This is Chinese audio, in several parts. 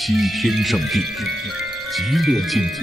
西天圣地，极乐境界，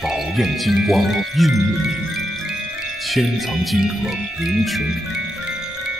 宝焰金光映目明，千层金阁无穷理，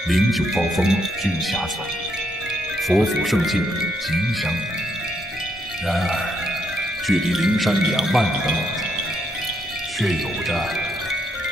灵鹫高峰聚霞彩，佛祖圣境吉祥。然而，距离灵山两万里的梦，却有着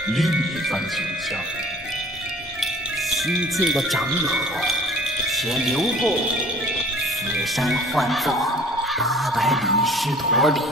另一番景象。西境的长老，且留步。雪山唤作八百里狮驼岭，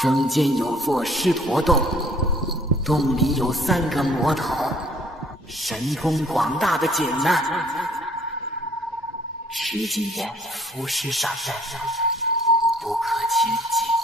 中间有座狮驼洞，洞里有三个魔头，神通广大的紧呐！持金剑伏尸上阵，不可轻敌。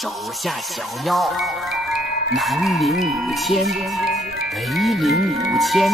手下小妖，南岭五千，北岭五千，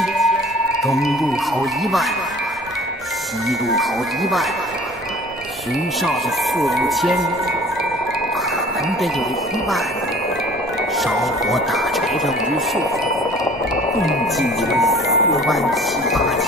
东路口一万，西路口一万，巡哨的四五千，把门的有一万，烧火打柴的无数，共计有四万七八千，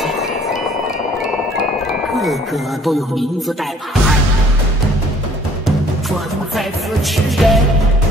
个个都有名字带牌。专在此吃人。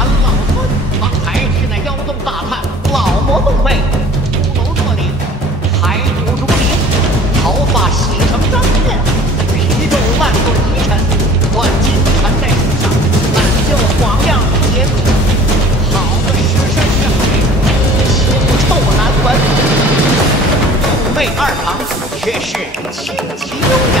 二旁却是清奇优雅，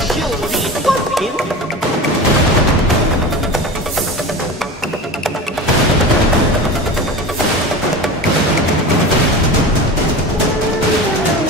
秀丽端平。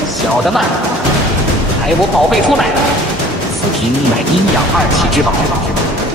小的们，抬我宝贝出来！此瓶乃阴阳二气之宝，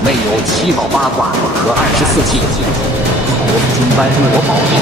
内有七宝八卦和二十四气，猴子金般入我宝印，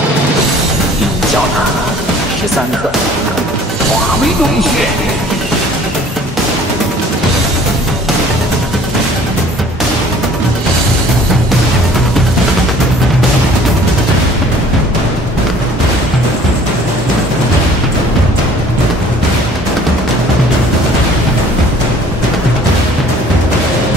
定叫它十三克，化为龙血，